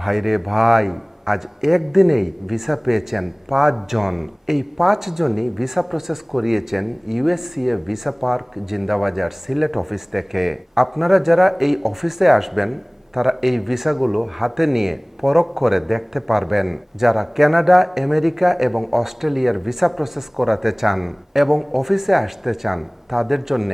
ভাইরে ভাই, আজ একদিনেই ভিসা পেয়েছেন পাঁচজন। এই পাঁচজনই ভিসা প্রসেস করিয়েছেন USCA visa park Zindabazar Sylhet office থেকে। আপনারা যারা এই অফিসে আসবেন তারা এই ভিসাগুলো হাতে নিয়ে পরখ করে দেখতে পারবেন যারা কানাডা আমেরিকা এবং অস্ট্রেলিয়ার ভিসা প্রসেস করাতে চান এবং অফিসে আসতে চান, তাদের জন্য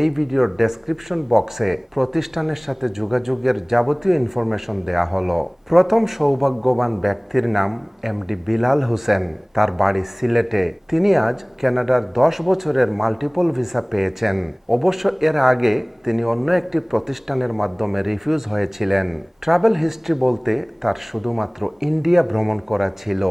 এই ভিডিওর ডেসক্রিপশন বক্সে প্রতিষ্ঠানের সাথে যোগাযোগের যাবতীয় ইনফরমেশন দেয়া হলো। প্রথম সৌভাগ্যবান ব্যক্তির নাম এমডি বিলাল হোসেন। তার বাড়ি সিলেটে। তিনি আজ কানাডার দশ বছরের মাল্টিপল ভিসা পেয়েছেন। অবশ্য এর আগে তিনি অন্য একটি প্রতিষ্ঠানের মাধ্যমে রিফিউজ হয়েছিলেন। ট্রাভেল হিস্ট্রি বলতে তার শুধুমাত্র ইন্ডিয়া ভ্রমণ করা ছিল।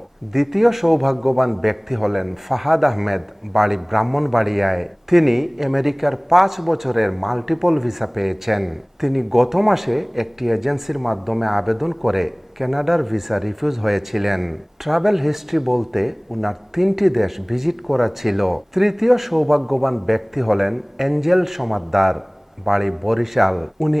দ্বিতীয় সৌভাগ্যবান ব্যক্তি হলেন ফাহাদ আহমেদ, বাড়ি ব্রাহ্মণবাড়িয়ায়। তিনি আমেরিকার পাঁচ বছরের মাল্টিপল ভিসা পেয়েছেন। তিনি গত মাসে একটি এজেন্সির মাধ্যমে আবেদন করে কানাডার ভিসা রিফিউজ হয়েছিলেন। ট্রাভেল হিস্ট্রি বলতে উনার তিনটি দেশ ভিজিট করা ছিল। তৃতীয় সৌভাগ্যবান ব্যক্তি হলেন এঞ্জেল সমাদ্দার। বাড়ি বরিশাল। উনি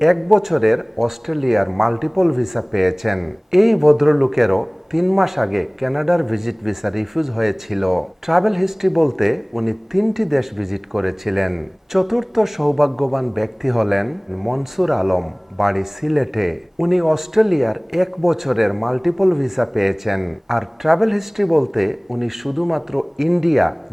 এক বছরের অস্ট্রেলিয়ার মাল্টিপল ভিসা পেয়েছেন। এই ভদ্রলোকেরও তিন মাস আগে কানাডার ভিজিট ভিসা রিফিউজ হয়েছিল। ট্রাভেল হিস্ট্রি বলতে উনি তিনটি দেশ ভিজিট করেছিলেন। চতুর্থ সৌভাগ্যবান ব্যক্তি হলেন মনসুর আলম, বাড়ি সিলেটে। উনি অস্ট্রেলিয়ার এক বছরের মাল্টিপল ভিসা পেয়েছেন। আর ট্রাভেল হিস্ট্রি বলতে উনি শুধুমাত্র ইন্ডিয়া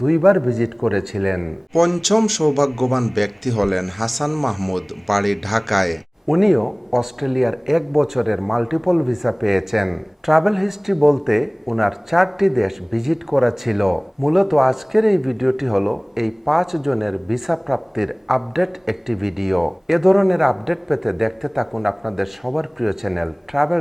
দুইবার ভিজিট করেছিলেন। পঞ্চম সৌভাগ্যবান ব্যক্তি হলেন হাসান মাহমুদ, বাড়ি ঢাকায়। উনিও অস্ট্রেলিয়ার এক বছরের মাল্টিপল ভিসা পেয়েছেন। ট্রাভেল হিস্ট্রি বলতে ওনার চারটি দেশ ভিজিট করা ছিল। মূলত আজকের এই ভিডিওটি হল এই পাঁচ জনের ভিসা প্রাপ্তির আপডেট একটি ভিডিও। এ ধরনের আপডেট পেতে দেখতে থাকুন আপনাদের সবার প্রিয় চ্যানেল ট্রাভেল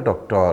ডক্টর।